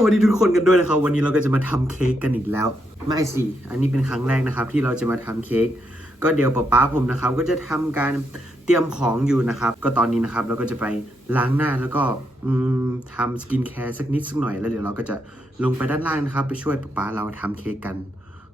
สวัสดีทุกคนกันด้วยนะครับ วันนี้เราก็จะมาทำเค้กกันอีกแล้ว ไม่สิ อันนี้เป็นครั้งแรกนะครับ ที่เราจะมาทำเค้กก็เดี๋ยวป๊าป๊าผมนะครับ ก็จะทำการเตรียมของอยู่นะครับ ก็ตอนนี้นะครับเราก็จะไปล้างหน้าแล้วก็ทำสกินแคร์สักนิดสักหน่อยแล้วเดี๋ยวเราก็จะลงไปด้านล่างนะครับ ไปช่วยป๊าป๊าเราทำเค้กกัน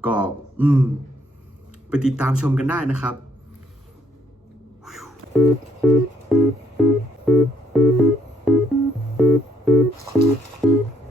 ก็อืมไปติดตามชมกันได้นะครับ ไอ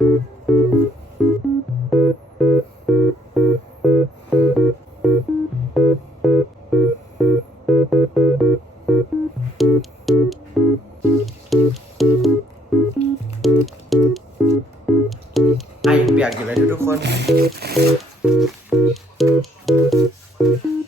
เปียกอยู่เลยทุกคน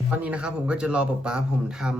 ตอนนี้นะครับผมก็จะรอป๊าป๊าผมทำ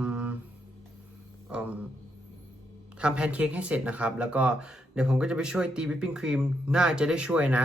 ทำแพนเค้กให้เสร็จนะครับ แล้วก็ ดี๋ยวผมก็จะไปช่วยตีวิปปิ้งครีมน่าจะได้ช่วยนะ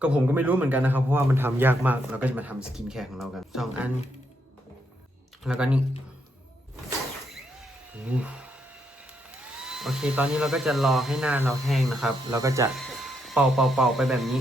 ก็ผมก็ไม่รู้เหมือนกันนะครับ เพราะว่ามันทำยากมาก เราก็จะมาทำสกินแคร์ของเรากันสองอัน แล้วก็นี่โอเค ตอนนี้เราก็จะรอให้หน้าเราแห้งนะครับ เราก็จะเป่าเป่าเป่าไปแบบนี้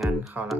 งานเข้าละ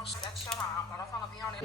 后水再敲打，把它放到冰箱里。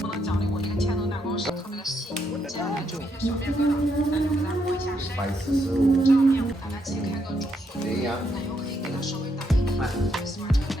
不能奖励我一个千层蛋糕，是特别细腻。我今就一些小面疙瘩，来给摸一下身。这个面，我把它切开个中，奶油可以给它稍微打一点。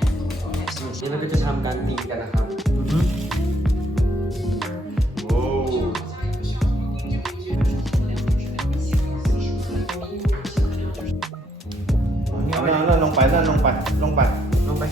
นี่เราก็จะทำการตีกันนะครับอือฮึโอ้นี่เอาเอาไปเลื่อนลงไปเลื่อนลงไป ลงไป ลงไป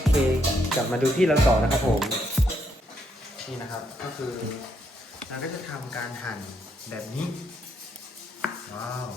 โอเค กลับมาดูที่เราต่อนะครับผม นี่นะครับ ก็คือเราก็จะทำการหั่นแบบนี้ ว้าว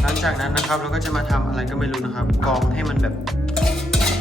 หลังจากนั้นนะครับเราก็จะมาทำอะไรก็ไม่รู้นะครับกรองให้มันแบบ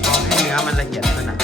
กรองให้เนื้อมันละเอียดขึ้นนะ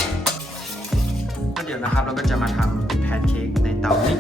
ก็เดี๋ยวนะครับเราก็จะมาทำเป็นแพนเค้กในเตานี้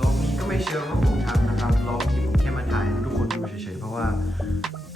ลองนี้ก็ไม่เชื่อว่าผมทำนะครับลองนี้ผมแค่มาถ่ายให้ทุกคนดูเฉยๆเพราะว่า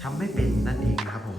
ทำไม่เป็นนั่นเองครับผม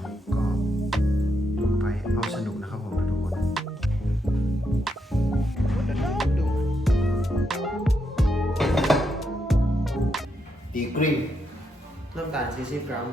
40กรัม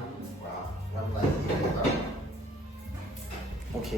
โอเค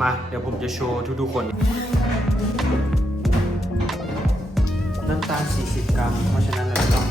มา เดี๋ยวผมจะโชว์ทุกๆคน น้ำตาล 40 กรัม เพราะฉะนั้นเราต้อง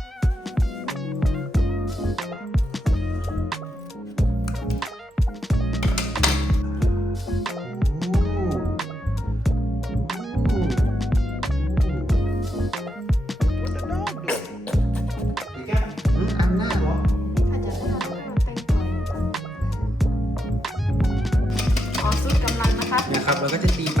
เนี่ยครับเราก็จะตีไป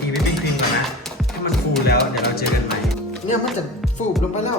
ตีวิปปิ้งครีมก่อนนะ ถ้ามันฟูแล้วเดี๋ยวเราเจอกันใหม่ เนี่ยมันจะฟูบลงไปแล้ว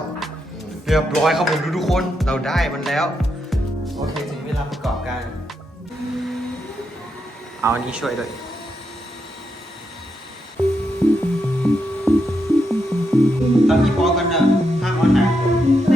เรียบร้อยครับผมทุกๆคน เราได้มันแล้ว โอเคถึงเวลาประกอบการ เอาอันนี้ช่วยด้วย ตอนนี้พอกันนะห้ามเอาหนัก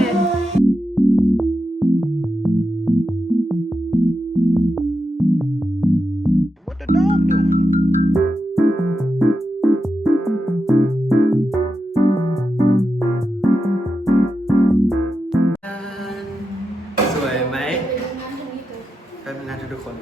แป๊บนึงนะทุกๆคน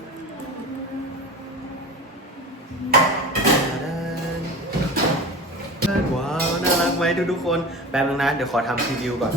ว้าว น่ารักไหมทุกๆคน แป๊บนึงนะ เดี๋ยวขอทำพรีวิวก่อน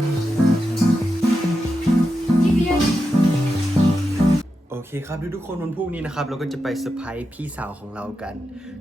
โอเคครับทุกๆคนวันพรุ่งนี้นะครับ เราก็จะไปเซอร์ไพรส์พี่สาวของเรากัน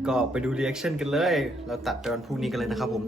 ก็ไปดูรีแอคชั่นกันเลย เราตัดไปวันพรุ่งนี้กันเลยนะครับผม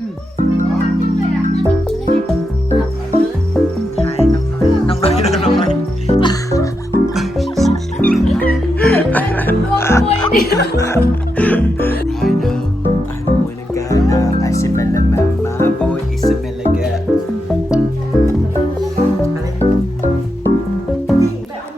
ถ่ โ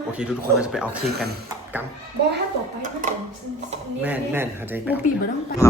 อเคทุกคนเราจะไปเอาเค้กกันกัมบอกถ้าต่อไปถ้าต่อแม่แม่เขาจะไปโมปีบ่ต้องไป เรา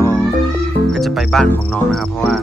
ก็จะไปบ้านของน้องนะครับ เพราะว่า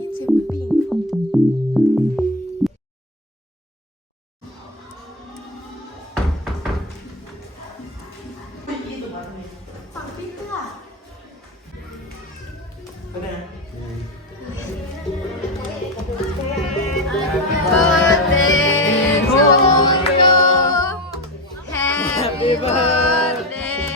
ได้ยินเสี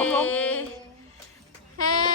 ลงลง Happy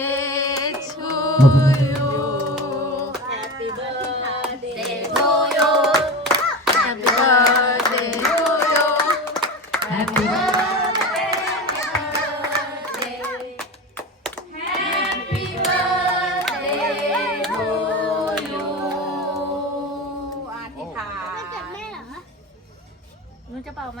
จะเป่าไหม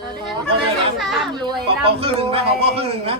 เราได้ขอให้ร่ำรวยขอร่ำขอครึ่งหนึ่งนะขอขอครึ่งหนึ่งนะ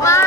ไม่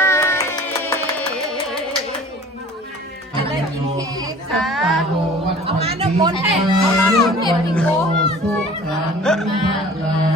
จะได้กินเค้กสาธุเอางานน้ำมนต์ให้เอาน้ำมนต์ให้พี่โก้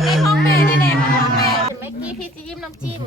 ในห้องแม่นี่แหละห้องแม่เมื่อกี้พี่จิ้มน้ำจิ้ม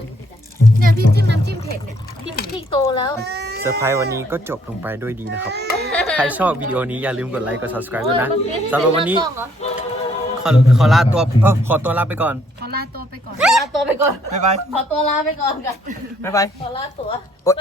เนี่ยพี่จิ้มน้ำจิ้มเผ็ดเนี่ยพี่พี่โตแล้ว เซอร์ไพรส์วันนี้ก็จบลงไปด้วยดีนะครับ รชอบวิดีโอนี้อย่าลืมกดไลค์กด subscribe ด้วยนะสำหรับวันนี้ขอขอลาตัวเอ้าขอตัวลาไปก่อน ขอลาตัวไปก่อน ขอลาตัวไปก่อน บ๊ายบาย ขอตัวลาไปก่อนกันบ๊ายบาย ขอลาตัวโอ๊ย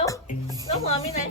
แล้วหัวมีไหน